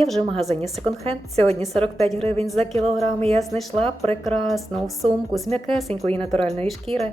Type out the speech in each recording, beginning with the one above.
Я вже в магазині Hand. Сьогодні 45 гривень за кілограм. і Я знайшла прекрасну сумку з м'якесенької натуральної шкіри.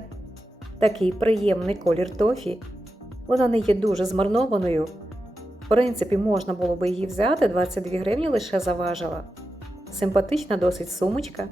Такий приємний колір тофі. Вона не є дуже змарнованою. В принципі, можна було би її взяти, 22 гривні лише заважила. Симпатична досить сумочка.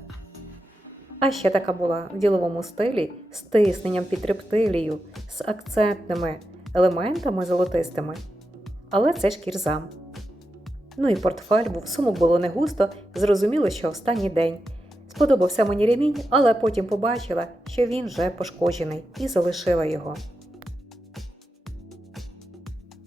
А ще така була в діловому стилі з тисненням під рептилію, з акцентними елементами золотистими. Але це ж кірзам. Ну і портфель був, сумок було не густо, зрозуміло, що останній день. Сподобався мені ремінь, але потім побачила, що він вже пошкоджений, і залишила його.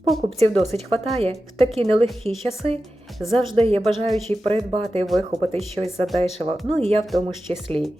Покупців досить хватає. В такі нелегкі часи завжди є бажаючий придбати вихопити щось задешево, ну і я в тому ж числі.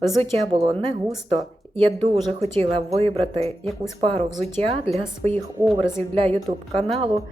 Взуття було не густо. Я дуже хотіла вибрати якусь пару взуття для своїх образів для YouTube каналу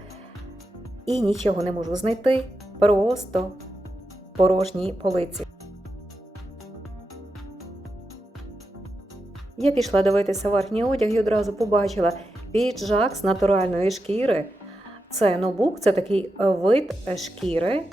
і нічого не можу знайти. Просто порожні полиці. Я пішла дивитися верхній одяг і одразу побачила піджак з натуральної шкіри. Це ноутбук, це такий вид шкіри.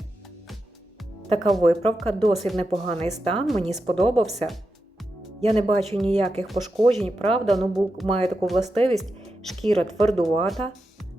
Така виправка, досить непоганий стан, мені сподобався. Я не бачу ніяких пошкоджень, правда, ноутбук має таку властивість, шкіра твердувата,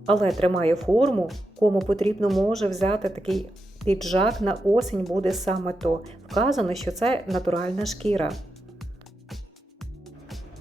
але тримає форму. Кому потрібно може взяти такий піджак на осінь буде саме то. Вказано, що це натуральна шкіра.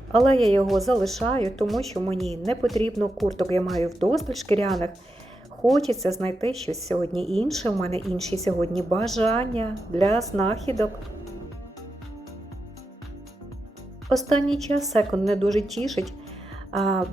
Але я його залишаю, тому що мені не потрібно курток, я маю вдосталь шкіряних. Хочеться знайти щось сьогодні інше. У мене інші сьогодні бажання для знахідок. Останній час секонд не дуже тішить.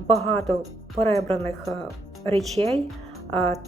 Багато перебраних речей,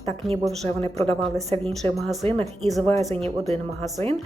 так ніби вже вони продавалися в інших магазинах і звезені в один магазин.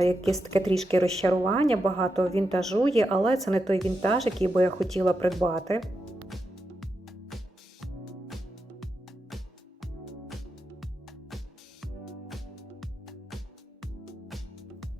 Якесь таке трішки розчарування, багато вінтажу є, але це не той вінтаж, який би я хотіла придбати.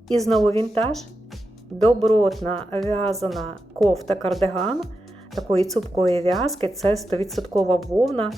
І знову вінтаж. Добротна в'язана кофта кардиган такої цупкої в'язки. Це 100% вовна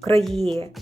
краї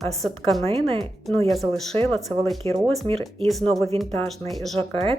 а, з тканини. Ну, я залишила це великий розмір. І знову вінтажний жакет.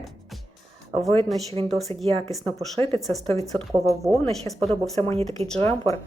Видно, що він досить якісно пошитий. Це 100% вовна. Ще сподобався мені такий джемпер.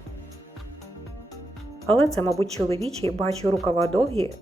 Але це, мабуть, чоловічий. Бачу рукава довгі,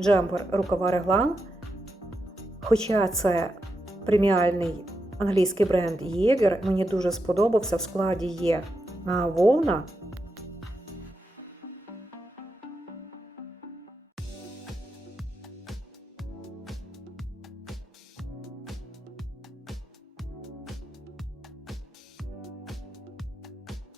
джемпер, рукава реглан. Хоча це преміальний англійський бренд Єгер, мені дуже сподобався. В складі є вовна.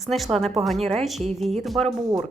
Знайшла непогані речі від Барбур.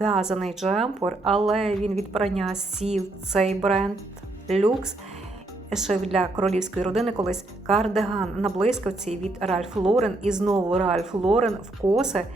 В'язаний джемпер, але він від прання сів цей бренд люкс. Шив для королівської родини колись кардиган на блискавці від Ральф Лорен. І знову Ральф Лорен в коси.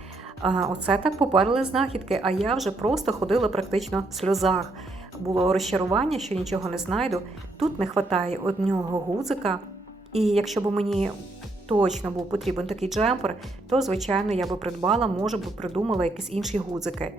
Оце так поперли знахідки, а я вже просто ходила практично в сльозах. Було розчарування, що нічого не знайду. Тут не вистачає одного гузика. І якщо б мені точно був потрібен такий джемпер, то, звичайно, я би придбала, може би придумала якісь інші гудзики.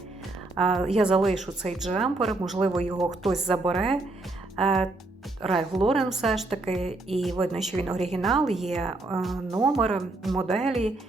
Я залишу цей джемпер, можливо, його хтось забере. Е, Ральф Лорен все ж таки, і видно, що він оригінал, є е, номер, моделі.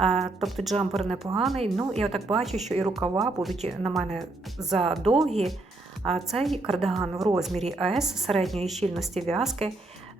Е, Тобто джемпер непоганий. Ну, я так бачу, що і рукава будуть на мене задовгі. А Цей кардиган в розмірі S середньої щільності в'язки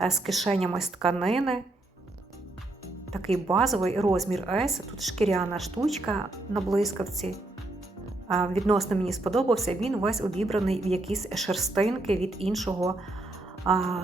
з кишенями з тканини. Такий базовий розмір S. Тут шкіряна штучка на блискавці. відносно мені сподобався, він весь обібраний в якісь шерстинки від іншого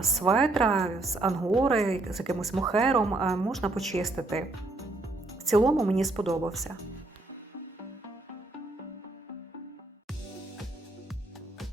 светра з ангори, з якимось мохером. Можна почистити. В цілому мені сподобався.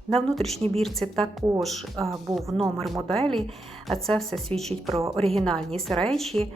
На внутрішній бірці також був номер моделі. Це все свідчить про оригінальність речі.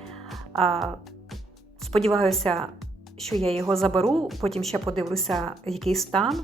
Сподіваюся, що я його заберу, потім ще подивлюся, який стан.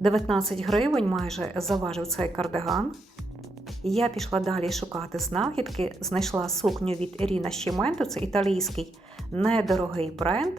19 гривень майже заважив цей кардиган. Я пішла далі шукати знахідки, знайшла сукню від Іріна Щементо, це італійський недорогий бренд.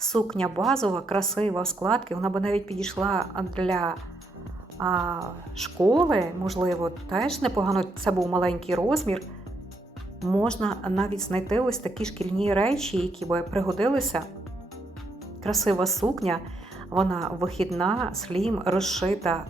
Сукня базова, красива в складки. Вона би навіть підійшла для а, школи, можливо, теж непогано. Це був маленький розмір. Можна навіть знайти ось такі шкільні речі, які би пригодилися. Красива сукня, вона вихідна, слім, розшита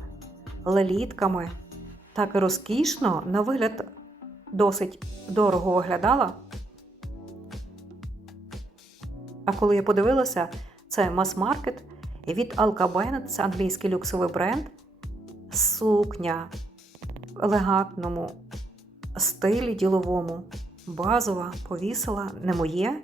лелітками. Так розкішно, на вигляд досить дорого виглядала. А коли я подивилася, це мас-маркет від Alcaben, це англійський люксовий бренд. Сукня в елегантному стилі діловому. Базова, повісила, не моє,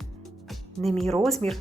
не мій розмір.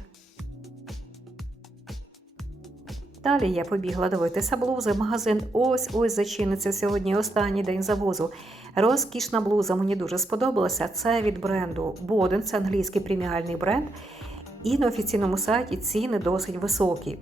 Далі я побігла дивитися блузи. Магазин ось ось зачиниться сьогодні останній день завозу. Розкішна блуза мені дуже сподобалася. Це від бренду Боден, це англійський преміальний бренд. І на офіційному сайті ціни досить високі.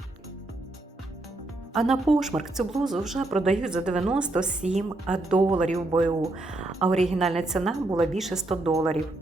А на пошмарк цю блузу вже продають за 97 доларів БУ, а оригінальна ціна була більше 100 доларів.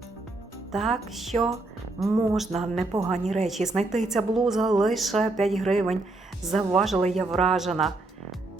Так що можна непогані речі знайти ця блуза лише 5 гривень. Заважила я вражена.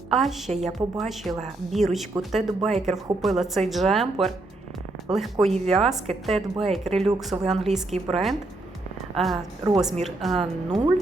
А ще я побачила бірочку Тед Бейкер вхопила цей джемпер легкої в'язки. Тед Бейкер люксовий англійський бренд. Е, Розмір 0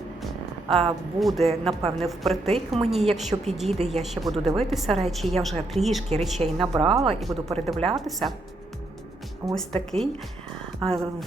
буде, напевне, впритик мені, якщо підійде, я ще буду дивитися речі. Я вже трішки речей набрала і буду передивлятися. Ось такий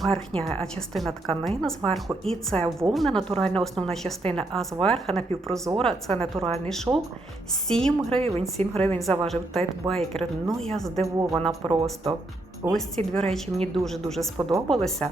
верхня частина тканини зверху, і це вовна, натуральна основна частина, а зверху напівпрозора це натуральний шовк. 7 гривень, 7 гривень заважив Тед Бейкер. Ну я здивована просто. Ось ці дві речі мені дуже-дуже сподобалися.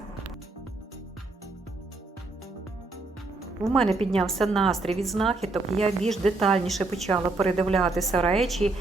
У мене піднявся настрій від знахідок. Я більш детальніше почала передивлятися речі,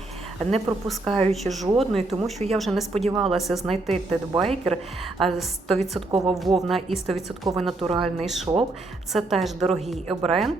не пропускаючи жодної, тому що я вже не сподівалася знайти Тед Бейкер 100% вовна і 100% натуральний шов. Це теж дорогий бренд.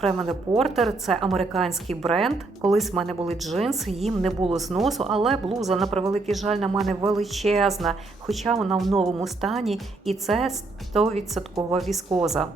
Фремене Портер це американський бренд. Колись в мене були джинси, їм не було зносу, але блуза, на превеликий жаль, на мене величезна, хоча вона в новому стані, і це 100% віскоза.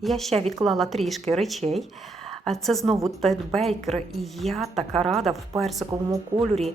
Я ще відклала трішки речей. Це знову Тед Бейкер, і я така рада в персиковому кольорі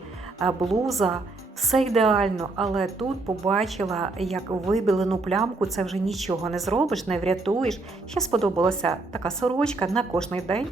блуза. Все ідеально, але тут побачила, як вибілену плямку, це вже нічого не зробиш, не врятуєш. Ще сподобалася така сорочка на кожний день.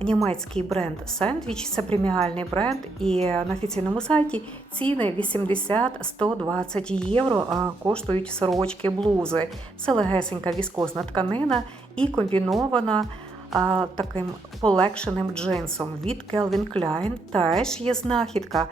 Німецький бренд Sandwich, це преміальний бренд, і на офіційному сайті ціни 80-120 євро коштують сорочки блузи. Це легесенька віскозна тканина і комбінована. Таким полегшеним джинсом від Calvin Klein теж є знахідка.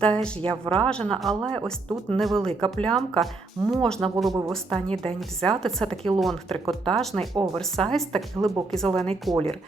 Теж я вражена, але ось тут невелика плямка. Можна було би в останній день взяти. Це такий лонг трикотажний оверсайз, такий глибокий зелений колір.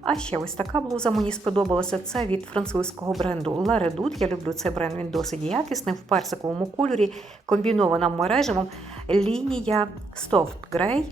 А ще ось така блуза мені сподобалася. Це від французького бренду La Redoute. Я люблю цей бренд, він досить якісний, в персиковому кольорі, комбінована мережевим. Лінія Soft Grey,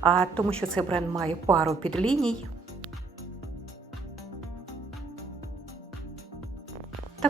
а тому що цей бренд має пару підліній.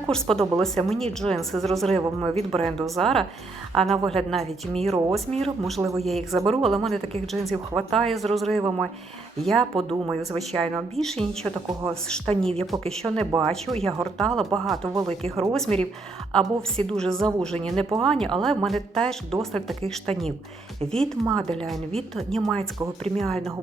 Також сподобалися мені джинси з розривами від бренду Zara, а на вигляд навіть мій розмір. Можливо, я їх заберу, але в мене таких джинсів хватає з розривами. Я подумаю, звичайно, більше нічого такого з штанів я поки що не бачу. Я гортала багато великих розмірів, або всі дуже завужені, непогані, але в мене теж досить таких штанів. Від Madeline, від німецького преміального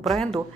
бренду.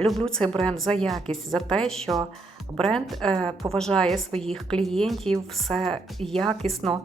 Люблю цей бренд за якість, за те, що бренд е, поважає своїх клієнтів, все якісно.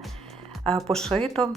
е, пошито.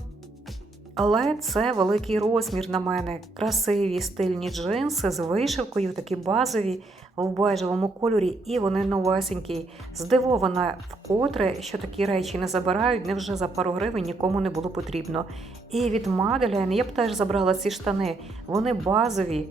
Але це великий розмір на мене. Красиві стильні джинси з вишивкою, такі базові в бежевому кольорі, і вони новесенькі. Здивована вкотре, що такі речі не забирають, невже за пару гривень нікому не було потрібно. І від Маделян я б теж забрала ці штани. Вони базові,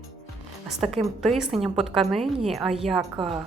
з таким тисненням по тканині, як а,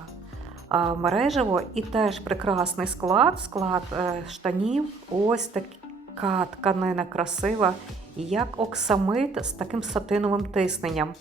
а, мережево, і теж прекрасний склад, склад е, штанів. Ось така тканина красива, як оксамит з таким сатиновим тисненням.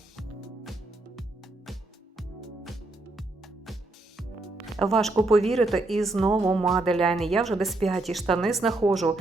Важко повірити, і знову Маделяйни. Я вже десь п'яті штани знаходжу,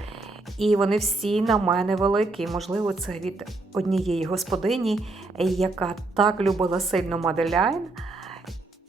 і вони всі на мене великі. Можливо, це від однієї господині, яка так любила сильно Маделяйн.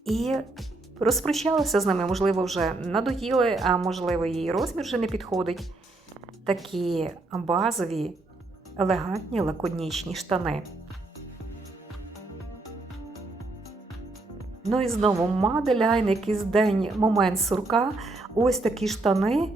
І розпрощалася з ними, можливо, вже надоїли, а можливо, її розмір вже не підходить. Такі базові, елегантні, лаконічні штани. Ну і знову Маделяйн, якийсь день момент сурка. Ось такі штани,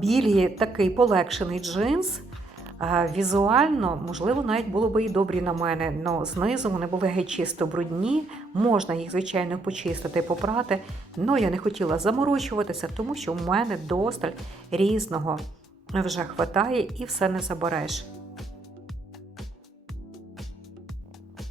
білі, такий полегшений джинс. Візуально, можливо, навіть було би і добрі на мене, але знизу вони були геть чисто брудні. Можна їх, звичайно, почистити, попрати. але я не хотіла заморочуватися, тому що в мене досталь різного вже хватає і все не забереш.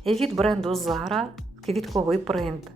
І від бренду Zara квітковий принт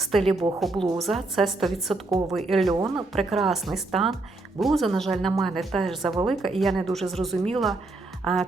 стилі боху блуза. Це 100% льон, прекрасний стан. Блуза, на жаль, на мене теж завелика, і я не дуже зрозуміла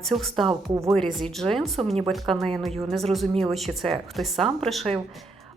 цю вставку у вирізі джинсу, ніби тканиною. Не зрозуміло, чи це хтось сам пришив,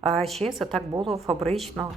а чи це так було фабрично.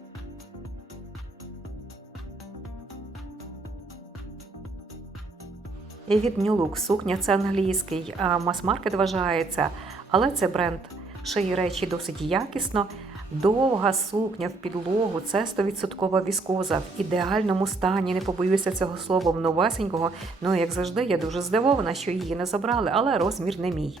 Від New Look сукня це англійський мас-маркет вважається, але це бренд шиє речі досить якісно. Довга сукня в підлогу, це 100% віскоза в ідеальному стані. Не побоюся цього слова в новесенького. Ну, як завжди, я дуже здивована, що її не забрали, але розмір не мій.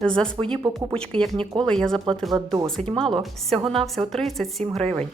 За свої покупочки, як ніколи, я заплатила досить мало, всього-навсього 37 гривень.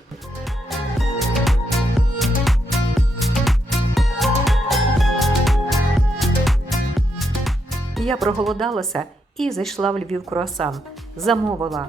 Я проголодалася і зайшла в Львів круасан. Замовила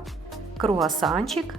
круасанчик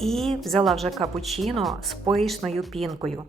і взяла вже капучино з пишною пінкою.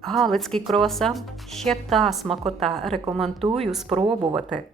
Галицький круасан ще та смакота. Рекомендую спробувати.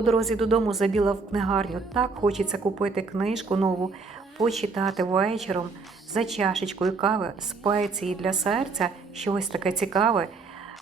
По дорозі додому забіла в книгарню. Так хочеться купити книжку нову, почитати вечором за чашечкою кави, спеції для серця, щось таке цікаве.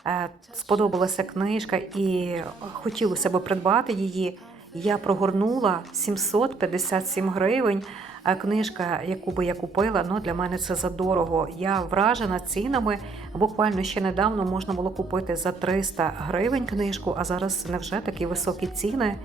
Е, Сподобалася книжка і хотілося б придбати її. Я прогорнула 757 гривень. А Книжка, яку би я купила, ну для мене це задорого. Я вражена цінами. Буквально ще недавно можна було купити за 300 гривень книжку, а зараз невже такі високі ціни.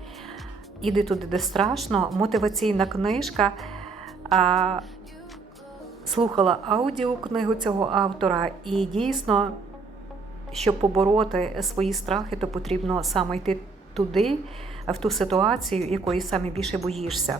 Іди туди, де страшно. Мотиваційна книжка. А, Слухала аудіокнигу цього автора, і дійсно, щоб побороти свої страхи, то потрібно саме йти туди, в ту ситуацію, якої саме більше боїшся.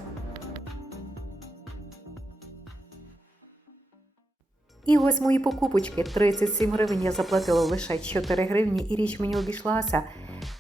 І ось мої покупочки. 37 гривень я заплатила лише 4 гривні, і річ мені обійшлася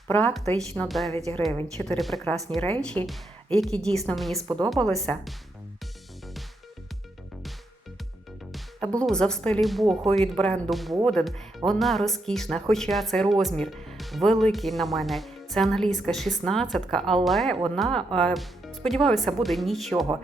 практично 9 гривень. Чотири прекрасні речі, які дійсно мені сподобалися. Блуза в стилі бохо від бренду Боден. Вона розкішна, хоча цей розмір великий на мене. Це англійська 16, але вона, е, сподіваюся, буде нічого.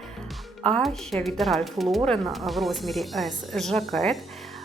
А ще від Ralph Lauren в розмірі S жакет.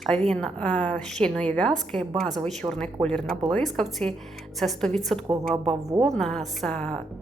Він е, щільної в'язки, базовий чорний колір на блискавці. Це 100% бавовна з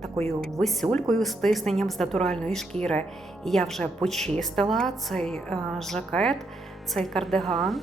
такою висюлькою, стисненням з натуральної шкіри. Я вже почистила цей е, жакет, цей кардиган.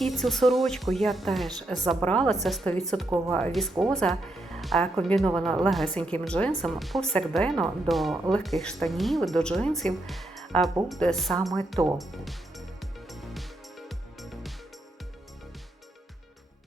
І цю сорочку я теж забрала. Це 100% віскоза, комбіновано легесеньким джинсом повсякденно до легких штанів, до джинсів буде саме то.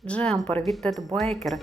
Джемпер від Ted Baker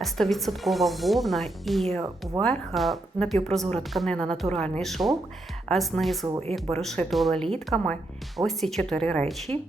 100% вовна і вверх напівпрозора тканина натуральний шовк, а знизу, якби розшитувала літками, ось ці чотири речі.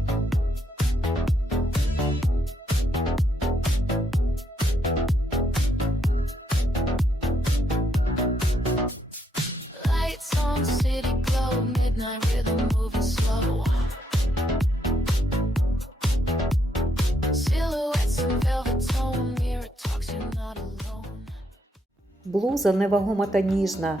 Блуза невагома та ніжна,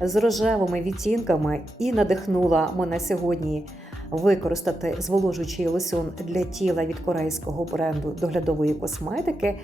з рожевими відтінками і надихнула мене сьогодні використати зволожуючий лосьон для тіла від корейського бренду доглядової косметики.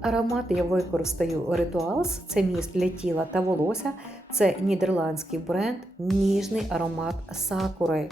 Аромат я використаю Rituals, це міст для тіла та волосся. Це нідерландський бренд, ніжний аромат сакури.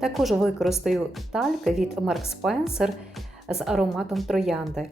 Також використаю тальк від Mark Spencer з ароматом троянди.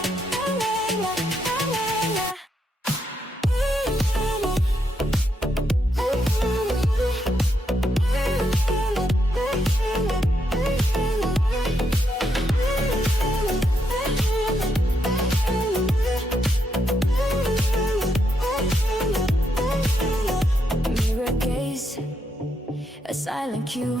Silent cue.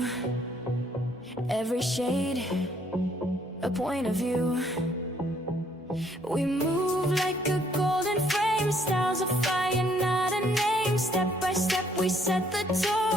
Every shade, a point of view. We move like a golden frame, styles of fire, not a name. Step by step, we set the tone.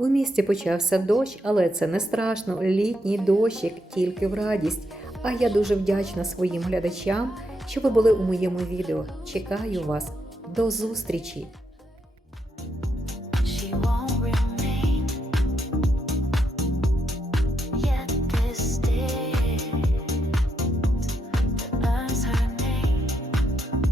У місті почався дощ, але це не страшно. Літній дощик тільки в радість. А я дуже вдячна своїм глядачам, що ви були у моєму відео. Чекаю вас. До зустрічі!